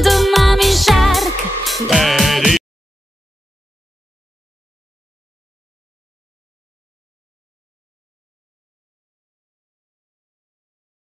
de demain.